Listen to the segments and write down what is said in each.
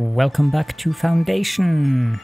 Welcome back to Foundation.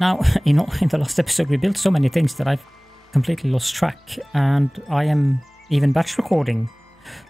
Now, you know, in the last episode we built so many things that I've completely lost track and I am even batch recording.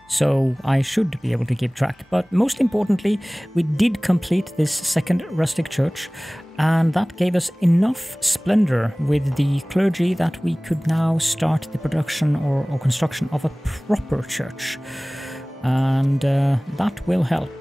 So I should be able to keep track. But most importantly, we did complete this second rustic church and that gave us enough splendor with the clergy that we could now start the production or, or construction of a proper church. And uh, that will help.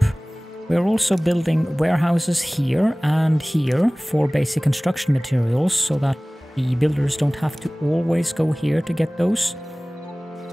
We're also building warehouses here and here for basic construction materials so that the builders don't have to always go here to get those.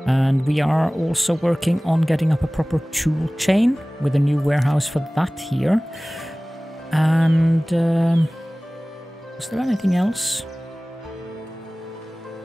And we are also working on getting up a proper tool chain with a new warehouse for that here. And um, is there anything else?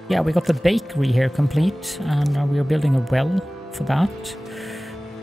Yeah, we got the bakery here complete and we are building a well for that.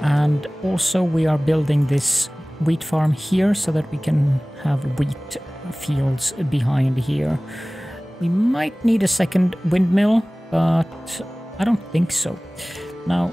And also we are building this wheat farm here so that we can have wheat fields behind here. We might need a second windmill, but I don't think so. Now,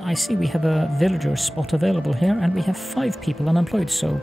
I see we have a villager spot available here, and we have five people unemployed, so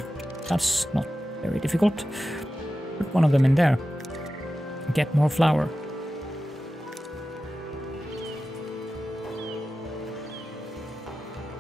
that's not very difficult. Put one of them in there. Get more flour.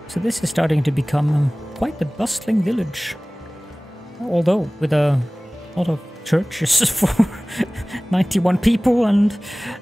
So this is starting to become quite a bustling village. Although, with a lot of churches for 91 people and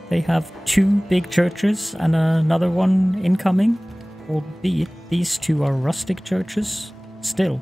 they have two big churches and another one incoming. Albeit these two are rustic churches. Still.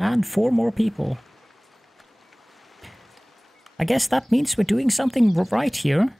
And four more people. I guess that means we're doing something right here.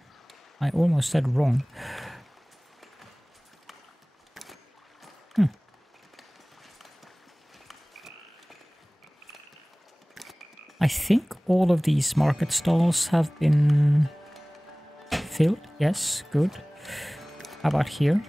I almost said wrong. I think all of these market stalls have been filled. Yes, good. How about here?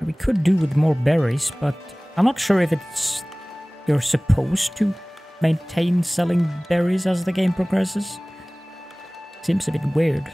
We could do with more berries, but I'm not sure if it's you're supposed to maintain selling berries as the game progresses. Seems a bit weird.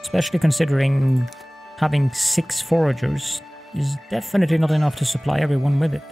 Especially considering having six foragers is definitely not enough to supply everyone with it.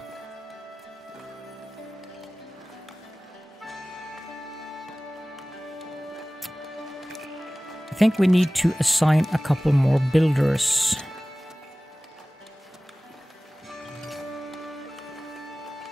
Think we need to assign a couple more builders.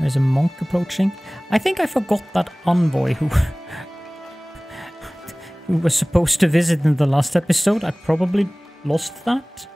There's a monk approaching. I think I forgot that envoy who who was supposed to visit in the last episode. I probably lost that.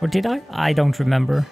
Or did I? I don't remember.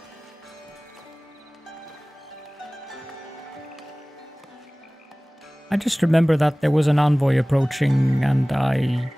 I just remember that there was an envoy approaching and I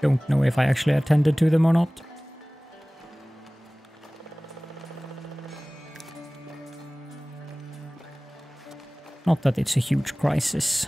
don't know if I actually attended to them or not. Not that it's a huge crisis.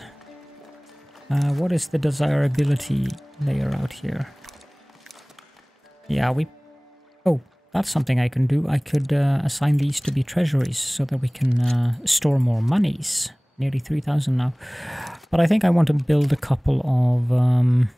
Uh, what is the desirability layer out here? Yeah, we... Oh, that's something I can do. I could uh, assign these to be treasuries so that we can uh, store more monies. Nearly 3,000 now. But I think I want to build a couple of... Um,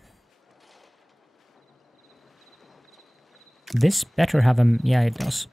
This better have a... Yeah, it does.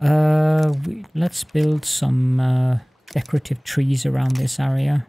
Uh, we, let's build some uh, decorative trees around this area.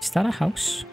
Is that a house?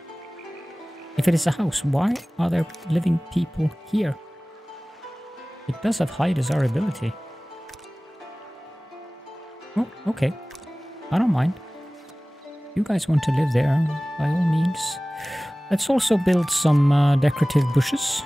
It is a house, why are there living people here? It does have high desirability. Oh, okay. I don't mind. You guys want to live there, by all means. Let's also build some uh, decorative bushes.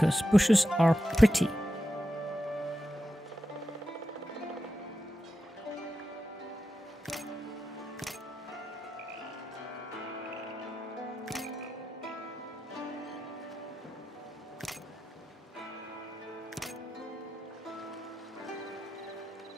Because bushes are pretty.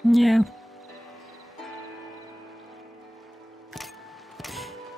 Yeah.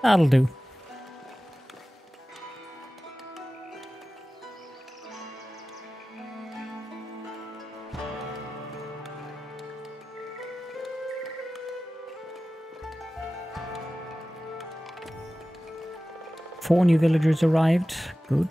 That'll do. Four new villagers arrived. Good.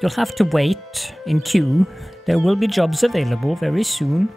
You'll have to wait in queue. There will be jobs available very soon.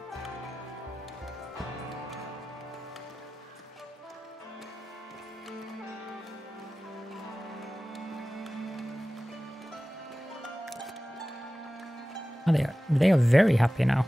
Oh, they are they are very happy now.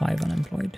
Five unemployed.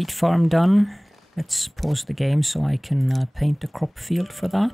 Wheat farm done. Let's pause the game so I can uh, paint a crop field for that.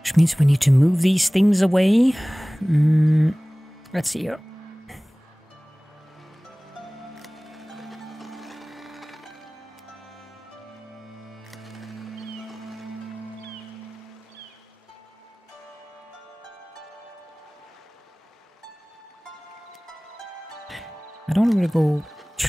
Which means we need to move these things away. Mm, let's see here.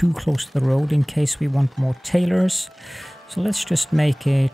Too close to the road in case we want more tailors. So let's just make it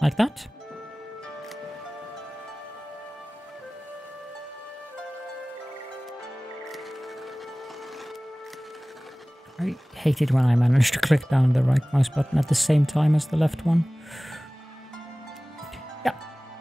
like that. Hate it when I manage to click down the right mouse button at the same time as the left one. Yeah,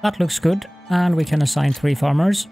that looks good. And we can assign three farmers.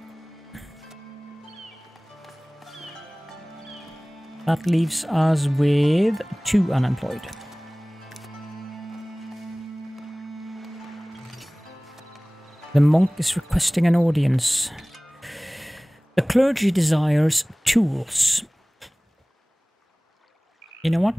That leaves us with two unemployed. The monk is requesting an audience. The clergy desires tools. You know what?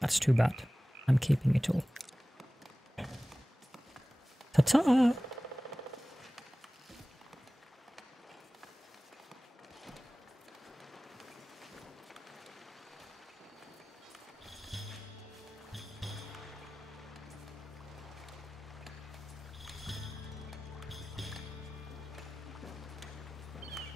That's too bad. I'm keeping it all. Ta-ta!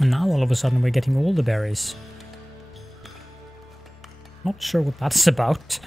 And now all of a sudden we're getting all the berries. Not sure what that's about.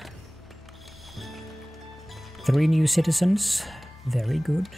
Three new citizens. Very good.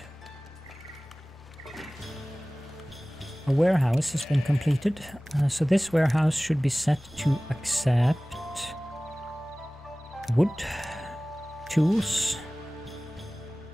A warehouse has been completed. Uh, so this warehouse should be set to accept wood, tools,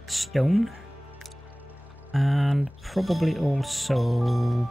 stone, and probably also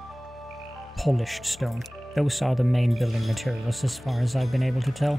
polished stone. Those are the main building materials as far as I've been able to tell.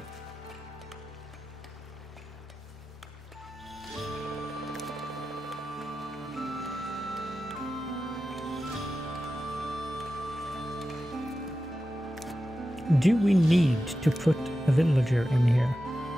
Do we need to put a villager in here?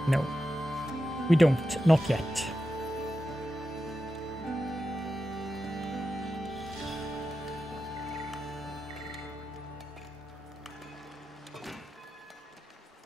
No. We don't. Not yet.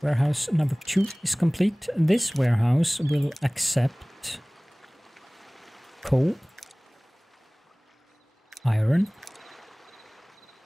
Warehouse number two is complete. This warehouse will accept coal, iron,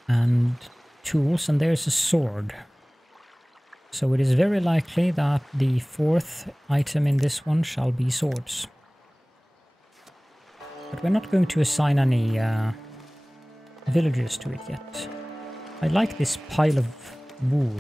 and tools, and there's a sword. So it is very likely that the fourth item in this one shall be swords. But we're not going to assign any uh, villagers to it yet. I like this pile of wool.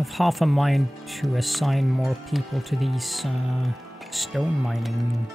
Of half a mind to assign more people to these uh, stone mining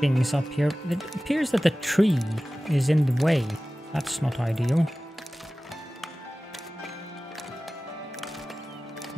things up here. It appears that the tree is in the way. That's not ideal.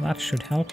That should help.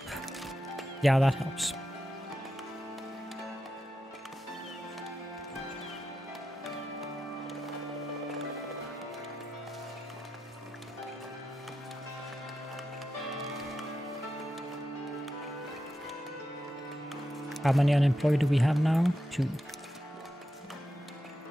Yeah, that helps. How many unemployed do we have now? Two.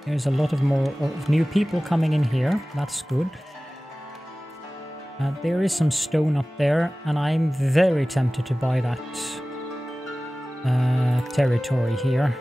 There's a lot of more of new people coming in here. That's good. Uh, there is some stone up there, and I'm very tempted to buy that uh, territory here.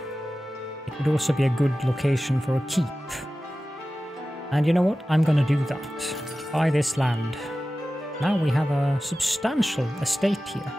It would also be a good location for a keep. And you know what? I'm gonna do that. Buy this land. Now we have a substantial estate here.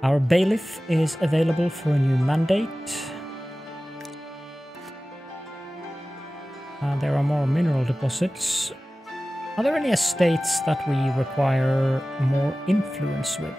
Our bailiff is available for a new mandate. Uh, there are more mineral deposits. Are there any estates that we require more influence with?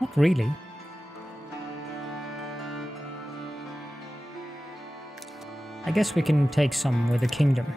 Not really. I guess we can take some with the kingdom.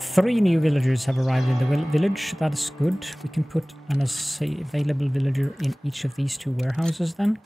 Three new villagers have arrived in the village. That is good. We can put an available villager in each of these two warehouses then.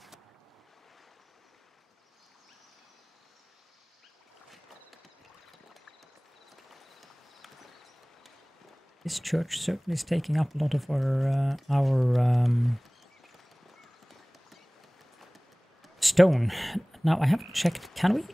This church certainly is taking up a lot of our uh, our um, stone. Now I haven't checked. Can we?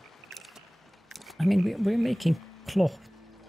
I mean, we're making cloth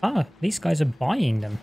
Ah, these guys are buying them.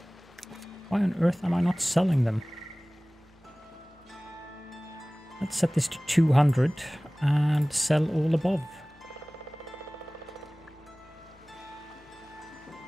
Why on earth am I not selling them? Let's set this to 200 and sell all above.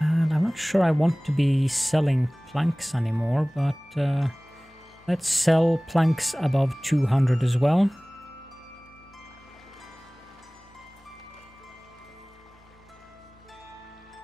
And I'm not sure I want to be selling planks anymore, but uh, let's sell planks above 200 as well.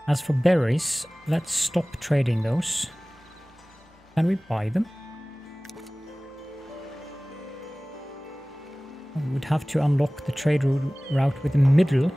As for berries, let's stop trading those. Can we buy them? We would have to unlock the trade route with the middle,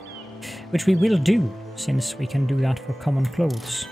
which we will do, since we can do that for common clothes.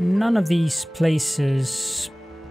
None of these places...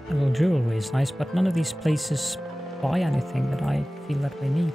Well, jewelry is nice, but none of these places buy anything that I feel that I need.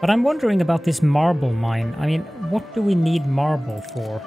But I'm wondering about this marble mine. I mean, what do we need marble for?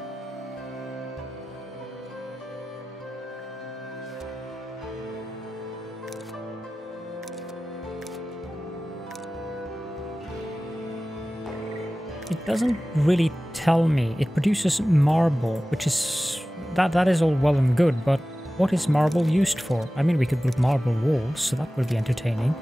It doesn't really tell me. It produces marble, which is... That, that is all well and good, but what is marble used for? I mean, we could build marble walls, so that would be entertaining.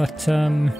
But um,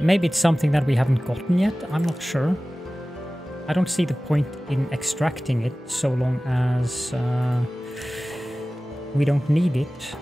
maybe it's something that we haven't gotten yet. I'm not sure. I don't see the point in extracting it so long as uh, we don't need it.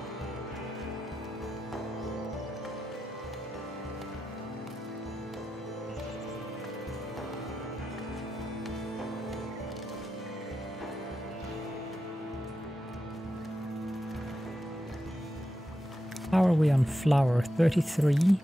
Flour? 33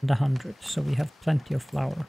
and 100, so we have plenty of flour.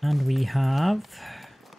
And we have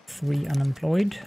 three unemployed.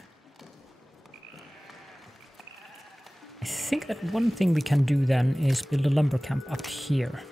I think that one thing we can do then is build a lumber camp up here.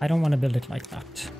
I don't want to build it like that.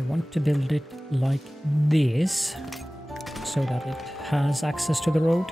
I want to build it like this so that it has access to the road.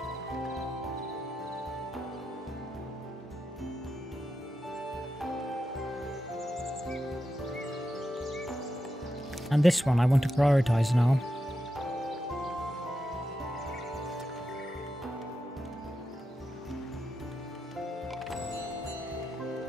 And this one I want to prioritize now.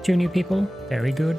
Two new people, very good.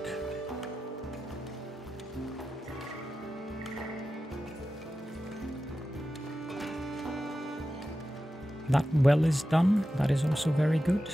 That well is done, that is also very good.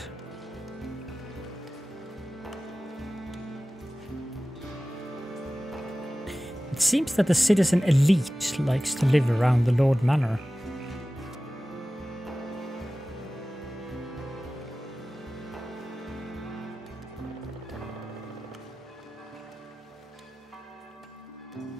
It seems that the citizen elite likes to live around the Lord Manor.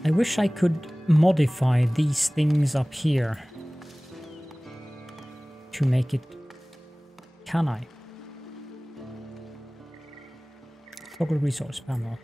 I wish I could modify these things up here to make it... Can I? Toggle resource panel.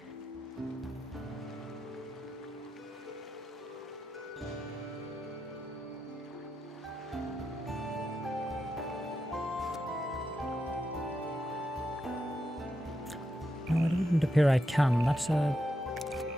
No, it wouldn't appear I can. That's a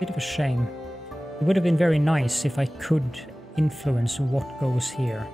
bit of a shame. It would have been very nice if I could influence what goes here.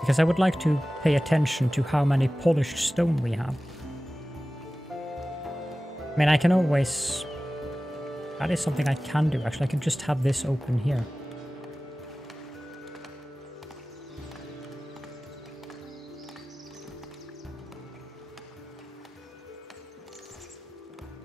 Because I would like to pay attention to how many polished stone we have. I mean, I can always... That is something I can do, actually. I can just have this open here.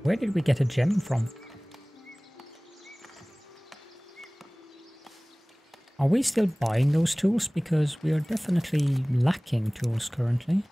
Where did we get a gem from? We still buying those tools? Because we are definitely lacking tools currently.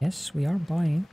Yes, we are buying.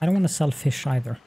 I don't want to sell fish either.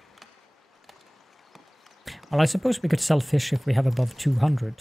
Well, I suppose we could sell fish if we have above 200.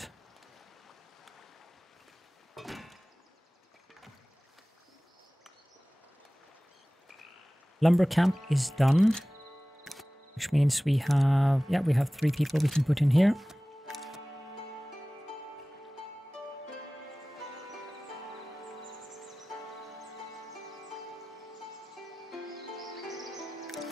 Lumber camp is done. Which means we have, yeah, we have three people we can put in here.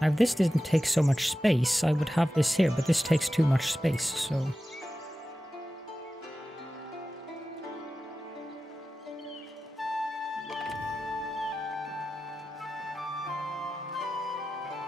Now, if this didn't take so much space, I would have this here, but this takes too much space, so...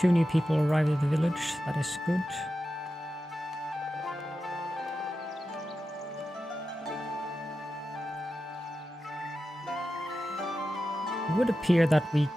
Two new people arrived at the village. That is good. It would appear that we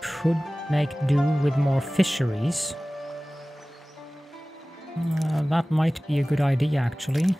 could make do with more fisheries. Uh, that might be a good idea, actually.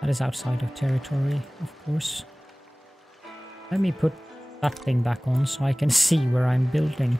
That is outside of territory, of course. Let me put that thing back on so I can see where I'm building.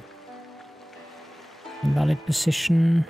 Invalid position.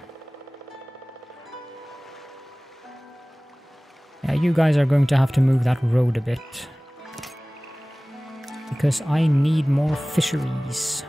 Yeah, you guys are going to have to move that road a bit. Because I need more fisheries.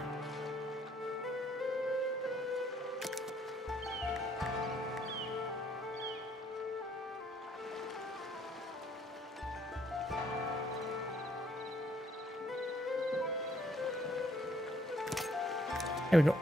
There we go.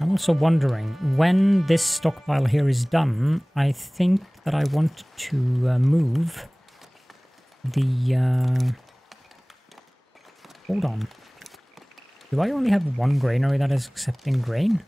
I'm also wondering, when this stockpile here is done, I think that I want to uh, move the... Uh... Hold on. Do I only have one granary that is accepting grain?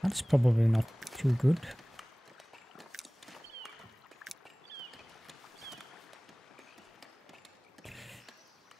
That's probably not too good.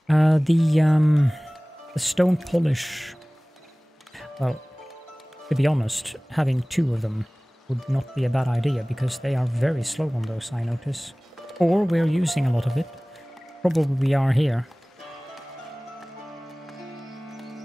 Uh, the, um, the stone polish... Well, to be honest, having two of them would not be a bad idea because they are very slow on those, I notice. Or we're using a lot of it. Probably we are here.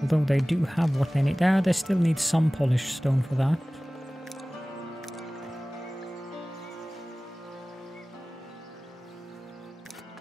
Although they do have what they need. There, they still need some polished stone for that.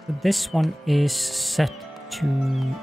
But this one is set to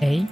A.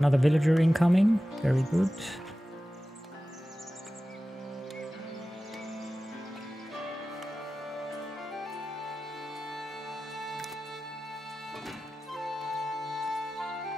Another villager incoming. Very good.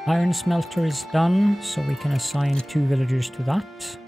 Iron smelter is done, so we can assign two villagers to that.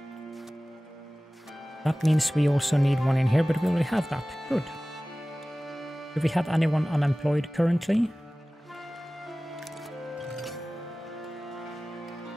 That means we also need one in here, but we already have that. Good. Do we have anyone unemployed currently?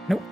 Nope.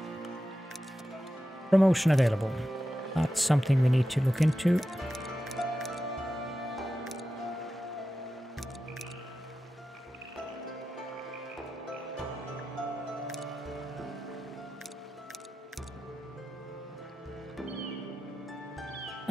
Promotion available. That's something we need to look into.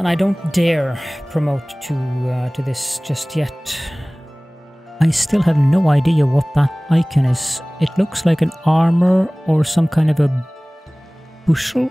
And I don't dare promote to uh, to this just yet. I still have no idea what that icon is. It looks like an armor or some kind of a bushel.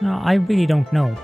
No, I really don't know.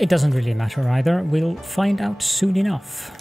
It doesn't really matter either. We'll find out soon enough.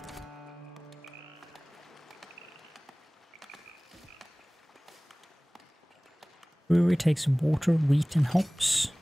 Brewery takes water, wheat and hops.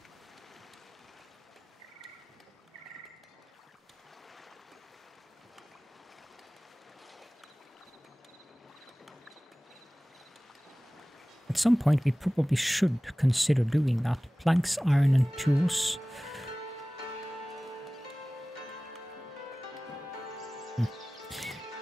At some point we probably should consider doing that. Planks, iron and tools.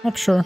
Not sure.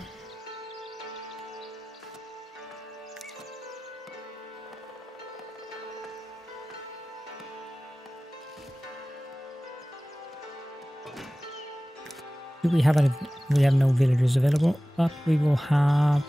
Do we have any? We have no villagers available, but we will have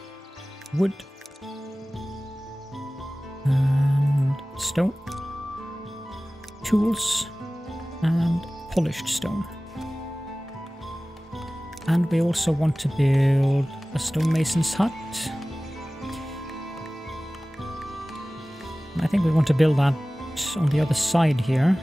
wood and stone, tools, and polished stone. And we also want to build a stonemason's hut. I think we want to build that on the other side here.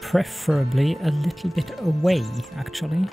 Preferably a little bit away, actually.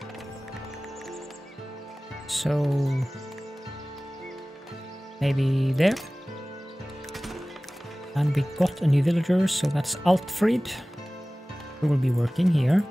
So... Maybe there? And we got a new villager, so that's Altfrid, who will be working here.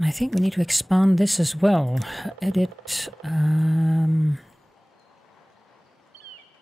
I think we need to expand this as well. Edit. Um,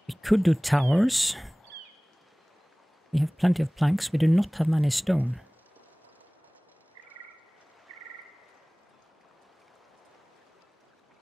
we could do towers. We have plenty of planks. We do not have many stone.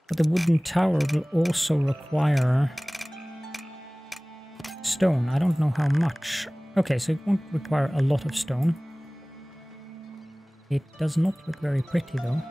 But the wooden tower will also require stone. I don't know how much. Okay, so it won't require a lot of stone. It does not look very pretty though.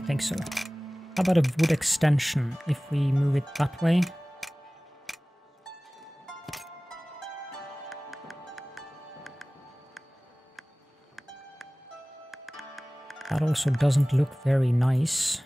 Don't think so. How about a wood extension if we move it that way? That also doesn't look very nice.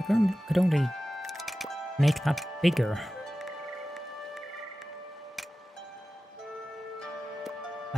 I could only make that bigger.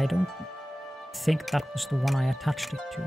I don't think that was the one I attached it to.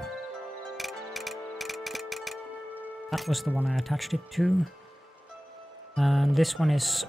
That was the one I attached it to. And this one is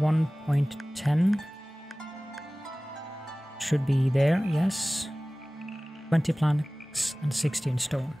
1.10. Should be there, yes. 20 planks and 16 stone.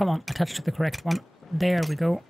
Come on, attach to the correct one. There we go.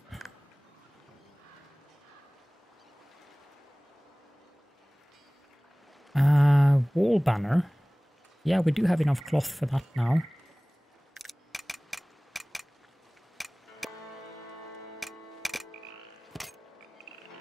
Uh, wall banner. Yeah, we do have enough cloth for that now.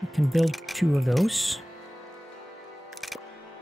We can build two of those.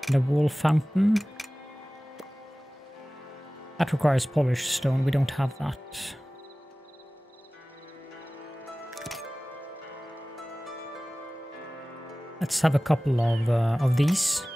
And a wall fountain. That requires polished stone. We don't have that. Let's have a couple of, uh, of these.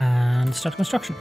And start construction.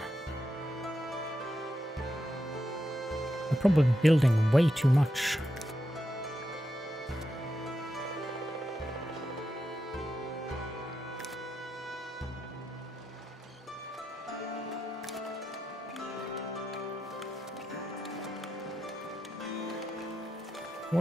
I'm probably building way too much.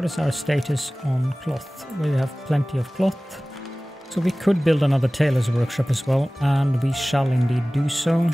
Is our status on cloth? We have plenty of cloth. So we could build another tailor's workshop as well, and we shall indeed do so.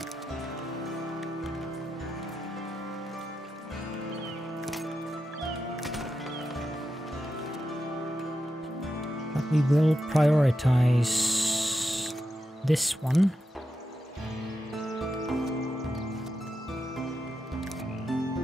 But we will prioritize this one.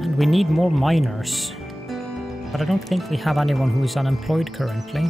And we need more miners. But I don't think we have anyone who is unemployed currently.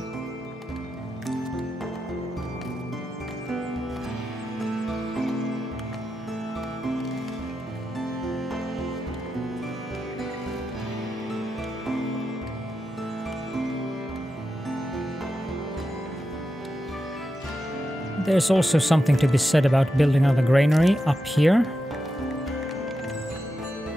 There's also something to be said about building another granary up here.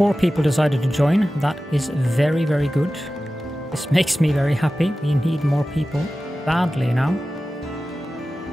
Four people decided to join. That is very, very good. This makes me very happy. We need more people badly now.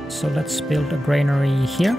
So let's build a granary here.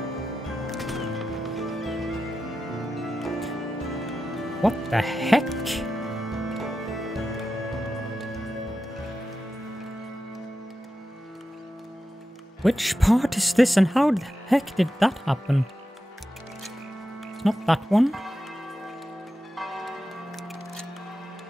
What the heck? Which part is this and how the heck did that happen? It's not that one.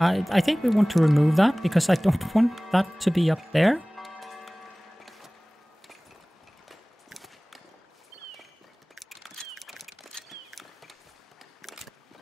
I, I think we want to remove that because I don't want that to be up there.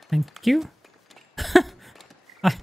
Thank you. I,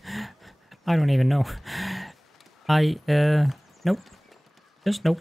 I don't even know. I, uh, nope. Just nope.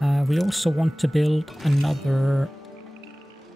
Uh, we also want to build another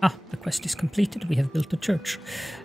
Ah, the quest is completed. We have built a church.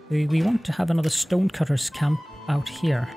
We, we want to have another stonecutters camp out here.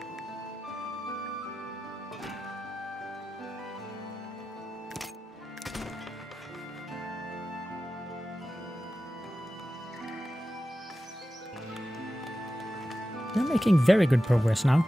We're making very good progress now.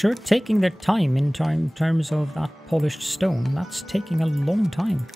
Sure taking their time in time, terms of that polished stone. That's taking a long time.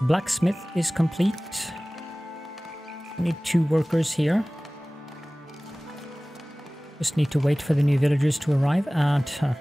Blacksmith is complete. Need two workers here. Just need to wait for the new villagers to arrive. And uh,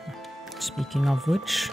speaking of which,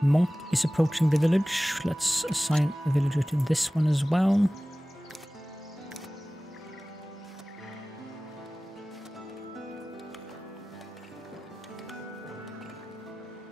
Monk is approaching the village. Let's assign a villager to this one as well.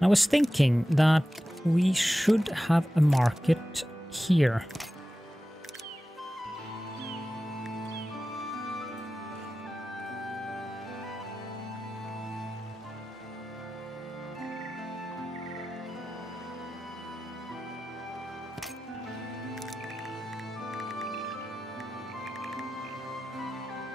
I was thinking that we should have a market here.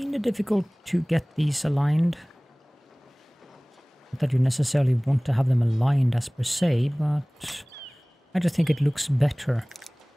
Kind of difficult to get these aligned. Not that you necessarily want to have them aligned as per se, but I just think it looks better.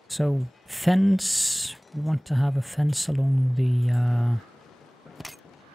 So fence, we want to have a fence along the, uh,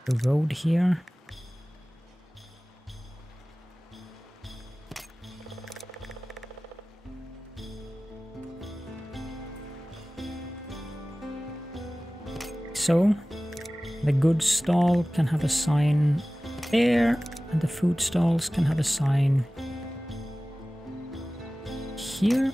the road here. So the goods stall can have a sign there and the food stalls can have a sign here.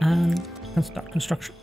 And can start construction.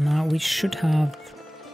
Now we should have,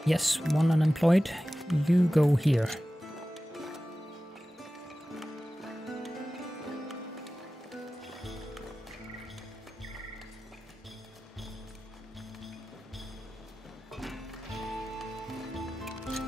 yes, one unemployed. You go here.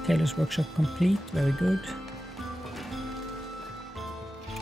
Tailor's workshop complete, very good.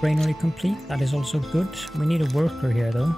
Granary complete, that is also good. We need a worker here though.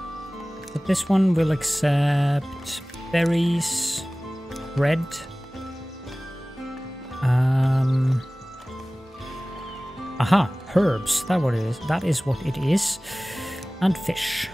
But this one will accept berries, bread. Um, aha, herbs. That what it is. That is what it is, and fish.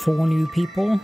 Four new people.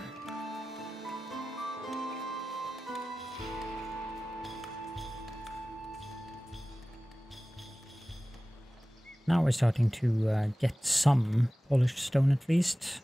Now we're starting to uh, get some polished stone at least.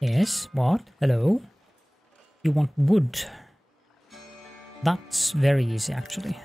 Yes, what? Hello? You want wood? That's very easy, actually.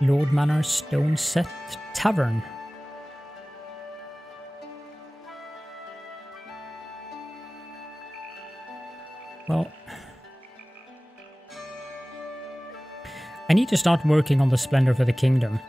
Lord Manor Stone Set Tavern. Well, I need to start working on the Splendor for the Kingdom,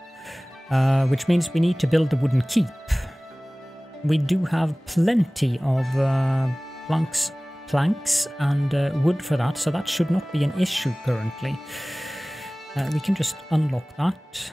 uh, which means we need to build the wooden keep we do have plenty of uh, planks, planks and uh, wood for that, so that should not be an issue currently. Uh, we can just unlock that.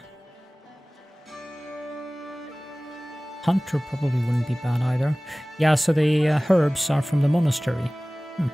Hunter probably wouldn't be bad either. Yeah, so the uh, herbs are from the monastery. Hmm.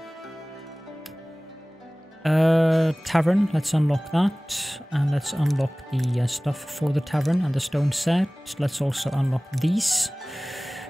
Uh, tavern, let's unlock that. And let's unlock the uh, stuff for the tavern and the stone set. Let's also unlock these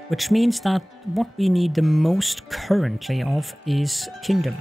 which means that what we need the most currently of is kingdom.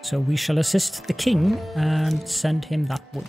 So we shall assist the king and send him that wood.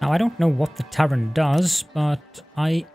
Now I don't know what the tavern does, but I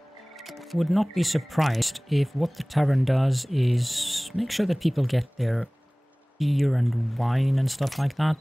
would not be surprised if what the tavern does is make sure that people get their beer and wine and stuff like that.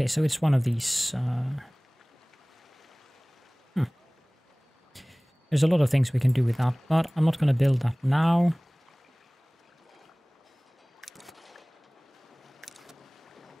Okay, so it's one of these. Uh... Hmm. There's a lot of things we can do with that, but I'm not going to build that now.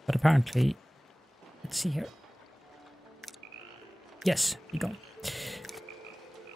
But apparently, let's see here. Yes, we go.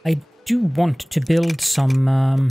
I do want to build some um,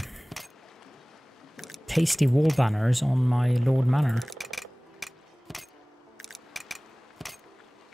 tasty wall banners on my Lord Manor.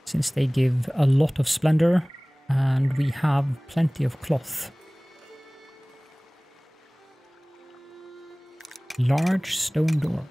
Since they give a lot of splendor and we have plenty of cloth. Large stone door.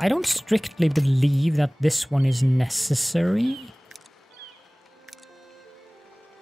I don't strictly believe that this one is necessary.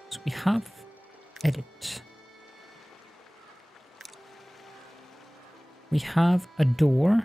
So we have edit. We have a door.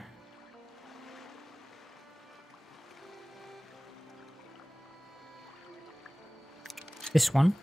This one.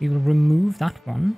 We will remove that one.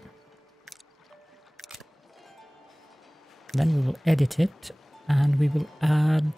Then we will edit it and we will add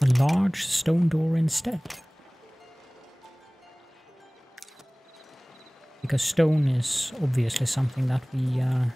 a large stone door instead. Because stone is obviously something that we uh,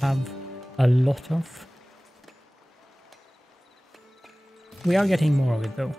have a lot of. We are getting more of it though.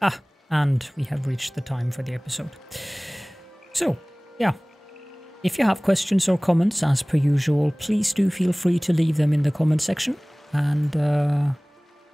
Ah, and we have reached the time for the episode. So, yeah. If you have questions or comments, as per usual, please do feel free to leave them in the comment section. And uh,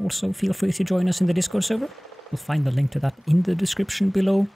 also feel free to join us in the Discord server. You'll find the link to that in the description below.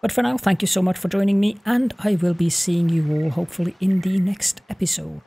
But for now, thank you so much for joining me, and I will be seeing you all hopefully in the next episode.